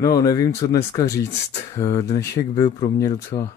No, nevím, co dneska říct. Dnešek byl pro mě docela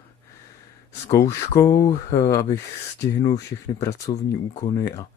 zkouškou, abych stihnul všechny pracovní úkony a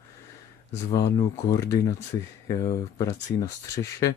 zvládnul koordinaci eh, prací na střeše. Eh,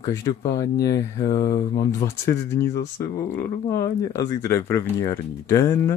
každopádně eh, mám 20 dní za sebou normálně a zítra je první jarní den.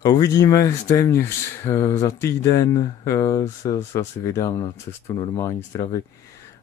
A uvidíme téměř za týden se, se asi vydám na cestu normální stravy.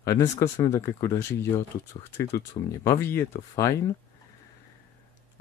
A dneska se mi tak jako daří dělat to, co chci, to, co mě baví, je to fajn.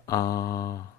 A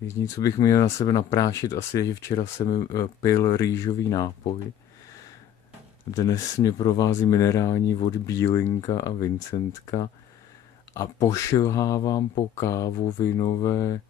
jediné, co bych měl na sebe naprášit, asi je, že včera jsem pil rýžový nápoj. Dnes mě provází minerální vody Bílinka a Vincentka a pošilhávám po kávu vinové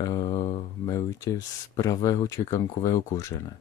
uh, melitě z pravého čekankového kořene.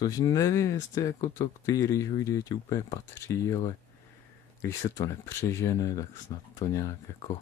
Což nevím, jestli jako to k té rýžové dietě úplně patří, ale když se to nepřežene, tak snad to nějak jako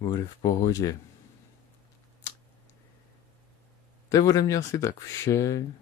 bude v pohodě. To ode mě asi tak vše.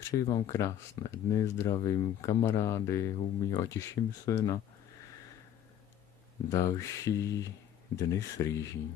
Přeji vám krásné dny, zdravím kamarády, humí a těším se na další dny s rýží.